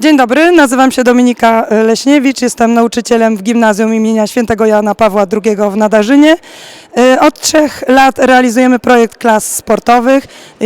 Dzień dobry, nazywam się Dominika Leśniewicz, jestem nauczycielem w gimnazjum imienia świętego Jana Pawła II w Nadarzynie. E, Od trzech lat realizujemy projekt klas sportowych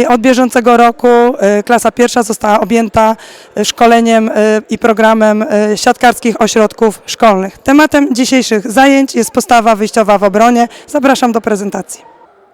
od bieżącego roku e, klasa pierwsza została objęta e, szkoleniem i programem siatkarskich ośrodków szkolnych. Tematem dzisiejszych zajęć jest postawa wyjściowa w obronie. Zapraszam do prezentacji.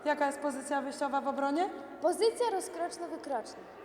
Jaka jest pozycja wyjściowa w obronie? Pozycja rozkroczno-wykroczna.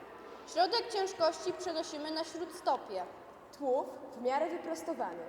Środek ciężkości przenosimy na śródstopie. Tułów w miarę wyprostowany.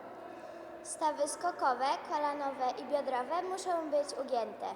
Stawy skokowe, kolanowe i biodrowe muszą być ugięte.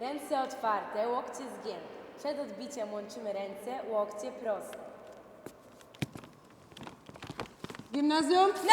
Ręce otwarte, łokcie zgięte. Przed odbiciem łączymy ręce, łokcie proste. Gimnazjum? Gdy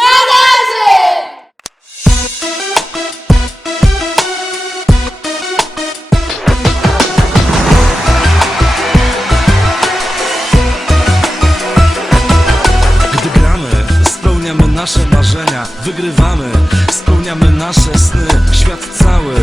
Wygrywamy, spełniamy nasze sny. Świat cały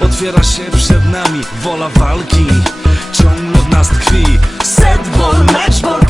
otwiera się przed nami. Wola walki ciągle w nas tkwi. Setball, matchball,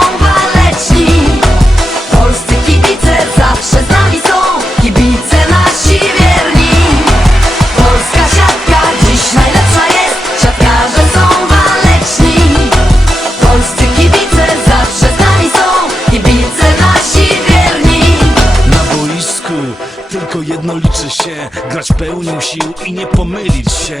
tylko jedno liczy się Grać pełnią sił i nie pomylić się.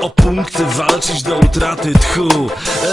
O punkty walczyć do utraty tchu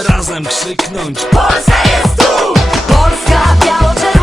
Razem krzyknąć. Polska jest tu! Polska biało-czerwoni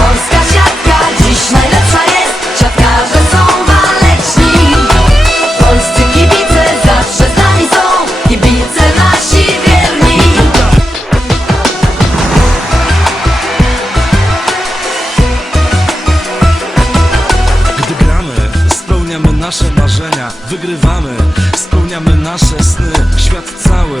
Wygrywamy, spełniamy nasze sny. Świat cały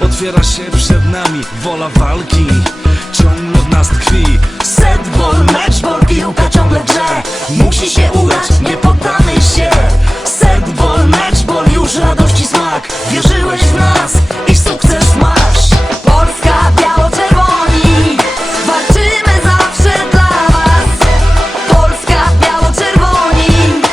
otwiera się przed nami. Wola walki ciągle w nas tkwi. Setball, matchball, piłka ciągle grze. Musi się udać,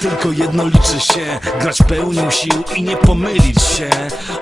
tylko jedno liczy się Grać pełnią sił i nie pomylić się.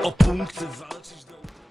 O punkty walczyć